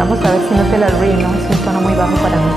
Vamos a ver si no te la arruino, es un tono muy bajo para mí.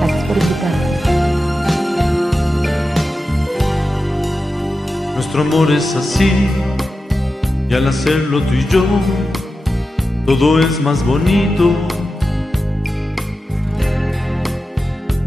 Gracias por invitarme. Nuestro amor es así, y al hacerlo tú y yo, todo es más bonito.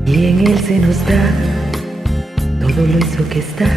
Y en él se nos da todo lo hizo que está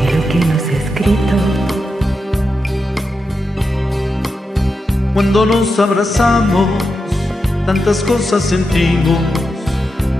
y lo que nos ha escrito. Cuando nos abrazamos, tantas cosas sentimos,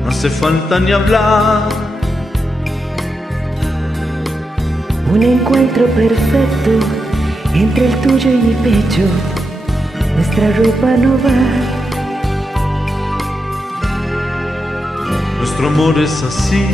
no hace falta ni hablar. Un encuentro perfecto entre el tuyo y mi pecho, nuestra ropa no va. Nuestro amor es así,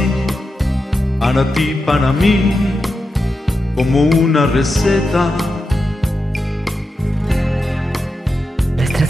para ti, para mí, como una receta.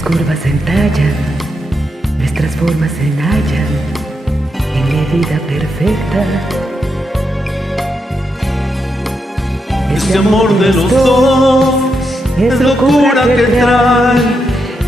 Curvas se entallan, nuestras formas se hallan en medida perfecta. Este amor de los dos es locura que trae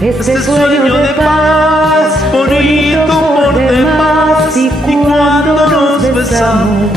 este sueño de paz, bonito por demás. Y cuando nos besamos,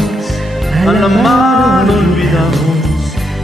al amar olvidamos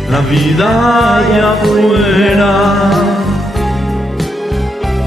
la vida allá afuera.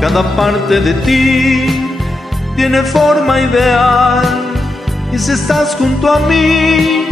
Cada parte de ti tiene forma ideal y si estás junto a mí,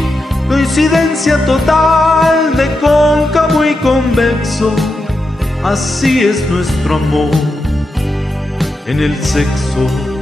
coincidencia total de cóncavo y convexo. Así es nuestro amor en el sexo.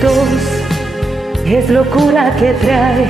Dos es locura que trae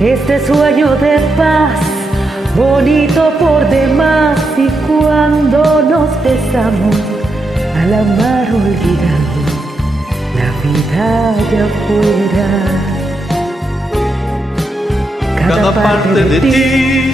este sueño de paz, bonito por demás. Y cuando nos besamos, al amar olvidamos la vida allá afuera. Cada parte de ti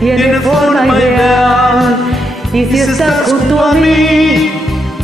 tiene forma ideal. Y si estás junto a mí,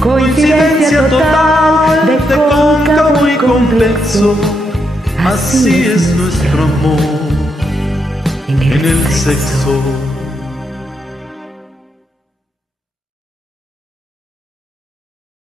coincidencia total de cóncavo y complexo. Así es nuestro amor en el sexo.